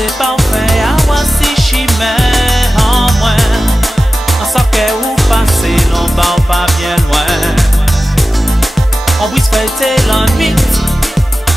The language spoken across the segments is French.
C'est pas en fait à Wansi Chimé, en moins. On sait que vous passez longtemps, pas bien loin. On vous souhaite l'ennui,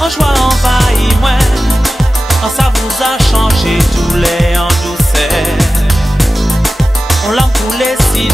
en joie, en baï, moi, quand ça vous a changé tous les ennois, c'est On l'a encoulé si...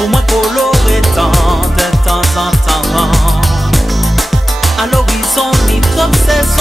Pour moi colorer tant de temps en temps À l'horizon mi-obsession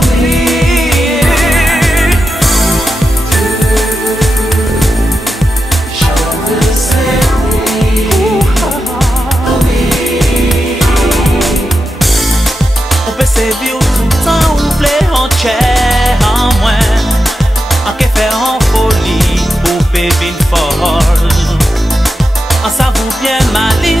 En savou bien malin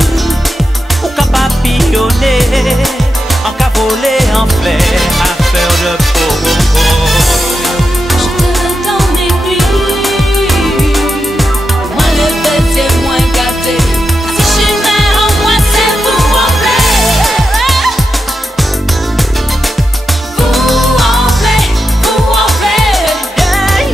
Ou ka papillonne An ka vole an fle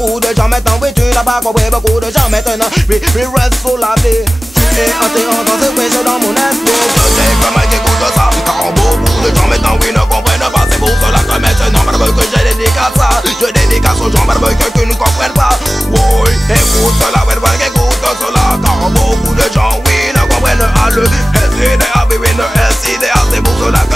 beaucoup de gens maintenant, oui, tu n'as pas compris beaucoup de gens maintenant. Oui, oui, reste sur la vie. Tu es assez entendu, oui, c'est dans mon esprit. Je sais comment j'écoute ça, car beaucoup de gens maintenant, oui, ne comprennent pas. C'est pour cela que maintenant, madame, que je dédicace ça. Je dédicace aux gens, madame, que tu ne comprennent pas. Oui, écoute cela, oui, écoute cela, car beaucoup de gens, oui, ne comprennent pas le.